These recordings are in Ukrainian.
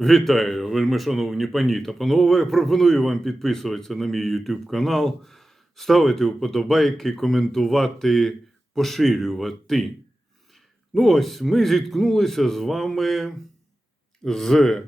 Вітаю, вельми шановні пані та панове. Пропоную вам підписуватися на мій YouTube канал, ставити вподобайки, коментувати, поширювати. Ну ось, ми зіткнулися з вами з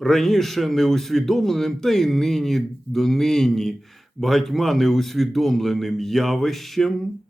раніше неусвідомленим, та й нині донині багатьма неусвідомленим явищем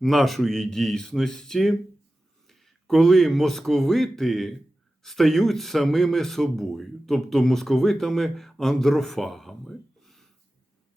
нашої дійсності, коли московити стають самими собою, тобто московитами андрофагами.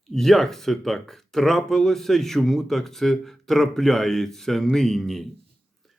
Як це так трапилося і чому так це трапляється нині?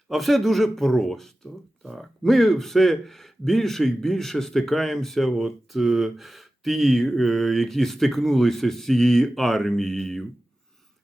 А все дуже просто. Так. Ми все більше і більше стикаємося, от е, ті, е, які стикнулися з цією армією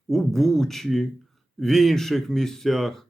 у Бучі, в інших місцях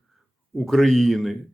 України.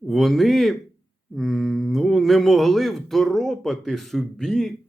Вони ну, не могли второпати собі,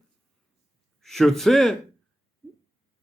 що це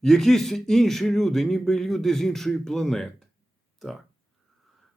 якісь інші люди, ніби люди з іншої планети. Так.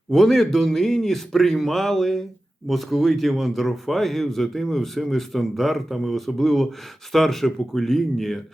Вони донині сприймали московитів андрофагів за тими всіми стандартами, особливо старше покоління,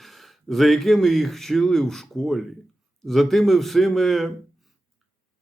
за якими їх вчили в школі, за тими всіми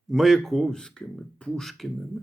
Маяковськими, Пушкіними.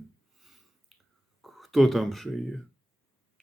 Хто там ще є?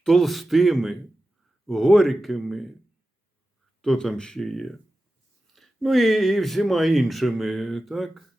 Толстими, Горькими, хто там ще є? Ну і, і всіма іншими, так?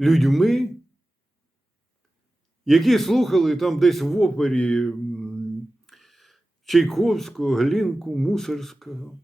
Людьми, які слухали там десь в опері Чайковського, Глінку, Мусорського,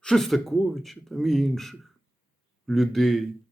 Шестаковича там і інших людей,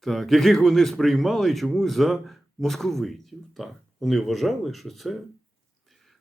так, яких вони сприймали чомусь за московитів. Так. Вони вважали, що це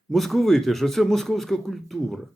московити, що це московська культура.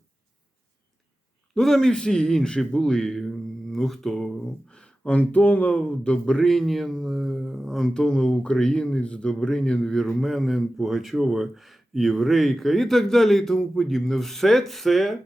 Ну, там і всі інші були. Ну хто? Антонов, Добринін, е, Антонов Українець, Добринін, Вірменин, Пугачова, Єврейка і так далі, і тому подібне. Все це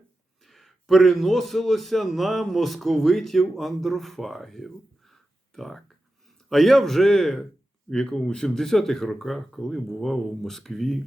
переносилося на московитів андрофагів. Так. А я вже в якому 70-х роках, коли бував у Москві,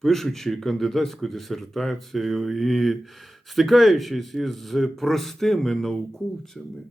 пишучи кандидатську дисертацію і стикаючись із простими науковцями,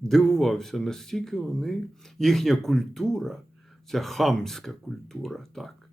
дивувався, настільки вони, їхня культура, ця хамська культура, так.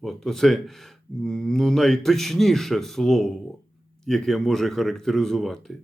От оце ну, найточніше слово, яке може характеризувати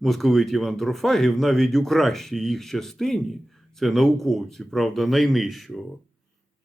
московитів андрофагів, навіть у кращій їх частині, це науковці, правда, найнижчого.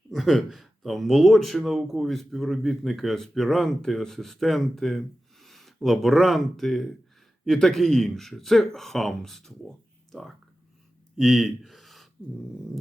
Там молодші наукові співробітники, аспіранти, асистенти, лаборанти і таке інше. Це хамство. Так. І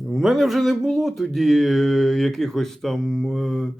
у мене вже не було тоді е, якихось там е,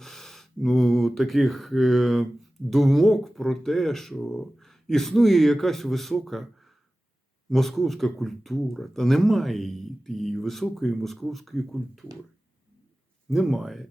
ну, таких е, думок про те, що існує якась висока московська культура. Та немає її, тієї високої московської культури. Немає.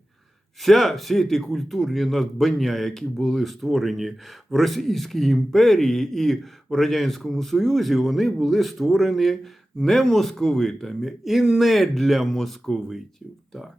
Вся, всі ті культурні надбання, які були створені в Російській імперії і в Радянському Союзі, вони були створені не московитами і не для московитів. Так.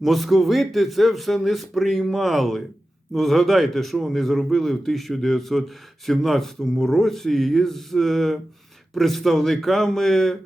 Московити це все не сприймали. Ну, згадайте, що вони зробили в 1917 році із е, представниками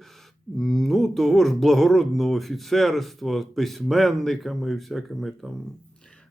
ну, того ж благородного офіцерства, письменниками, всякими там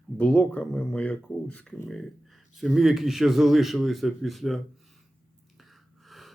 блоками маяковськими, самі, які ще залишилися після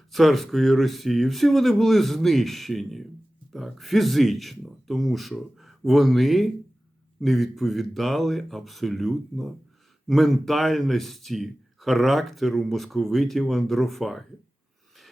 царської Росії. Всі вони були знищені так, фізично, тому що вони не відповідали абсолютно ментальності характеру московитів андрофагів.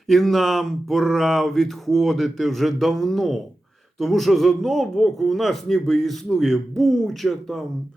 І нам пора відходити вже давно. Тому що з одного боку у нас ніби існує Буча, там,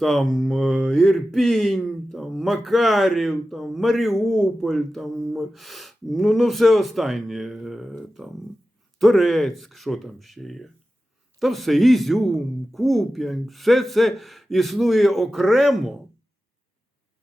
там е, Ірпінь, там, Макарів, там, Маріуполь, там, ну, ну все останнє, е, там, Торецьк, що там ще є. Та все, Ізюм, Куп'янь, все це існує окремо,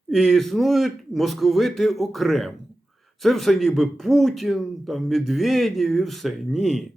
і існують московити окремо. Це все ніби Путін, там, Медведів і все. Ні.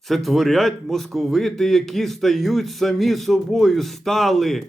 Це творять московити, які стають самі собою, стали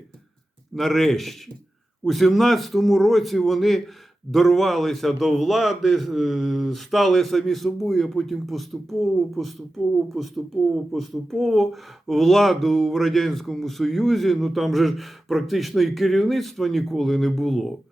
нарешті. У 17-му році вони дорвалися до влади, е, стали самі собою, а потім поступово, поступово, поступово, поступово владу в Радянському Союзі. Ну там же ж практично і керівництва ніколи не було.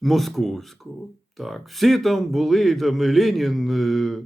Московського. Так. Всі там були, там Ленін е,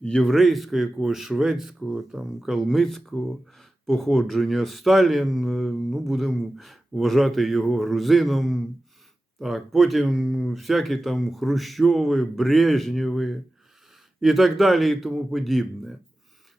єврейського, якогось шведського, там, калмицького походження. Сталін, е, ну, будемо вважати його грузином. Так, потім всякі там Хрущови, Брежнєви і так далі, і тому подібне.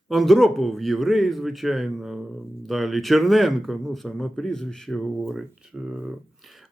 Андропов єврей, звичайно, далі Черненко, ну саме прізвище говорить. Е,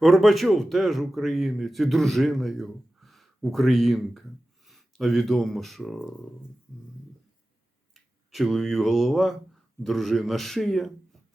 Горбачов теж українець, і дружина його українка. А відомо, що чоловік голова, дружина шия,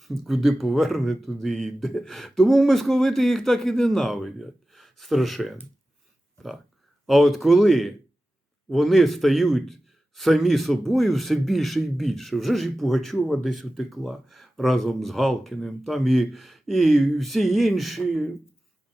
куди поверне, туди і йде. Тому московити їх так і ненавидять. Страшенно. Так. А от коли вони стають самі собою все більше і більше, вже ж і Пугачова десь утекла разом з Галкіним, там і, і всі інші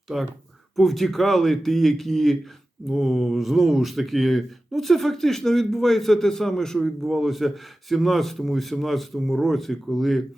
так, повтікали, ті, які. Ну, знову ж таки, ну це фактично відбувається те саме, що відбувалося в 17-му і 17-му році, коли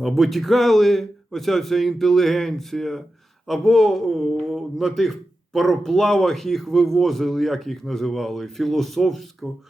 або тікали оця вся інтелігенція, або на тих пароплавах їх вивозили, як їх називали, філософсько,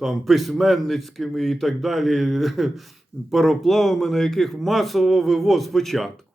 там, письменницькими і так далі, пароплавами, на яких масово вивоз спочатку.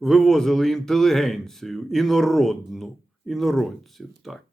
Вивозили інтелігенцію, інородну, інородців, так,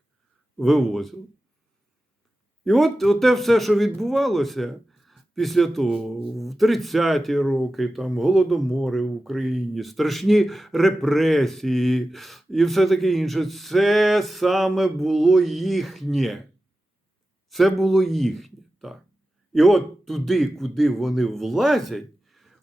вивозили. І от те все, що відбувалося після того, в 30-ті роки, там, голодомори в Україні, страшні репресії і все таке інше, це саме було їхнє. Це було їхнє. Так. І от туди, куди вони влазять,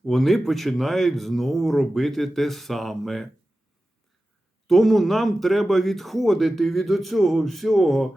вони починають знову робити те саме. Тому нам треба відходити від оцього всього.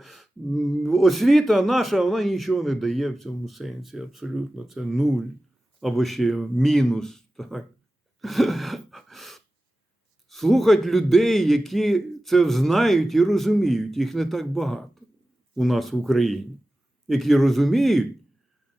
Освіта наша, вона нічого не дає в цьому сенсі. Абсолютно, це нуль або ще мінус. Так. Слухати людей, які це знають і розуміють, їх не так багато у нас в Україні, які розуміють,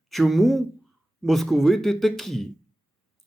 чому московити такі.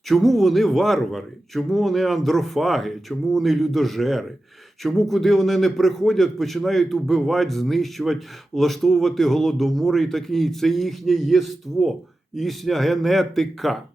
Чому вони варвари? Чому вони андрофаги? Чому вони людожери? Чому куди вони не приходять, починають убивати, знищувати, влаштовувати голодомори і таке. інше? Це їхнє єство, їхня генетика.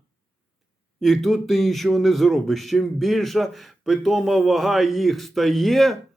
І тут ти нічого не зробиш. Чим більша питома вага їх стає,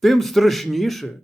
тим страшніше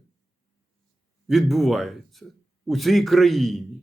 відбувається у цій країні.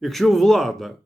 Якщо влада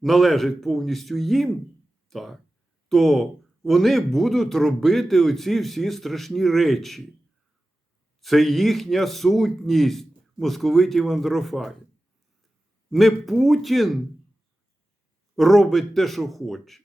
належить повністю їм, так, то вони будуть робити оці всі страшні речі. Це їхня сутність московитів андрофагів. Не Путін робить те, що хоче,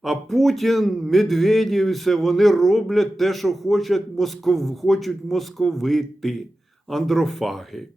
а Путін, Медведєв і все, вони роблять те, що хочуть, москов, хочуть московити, андрофаги.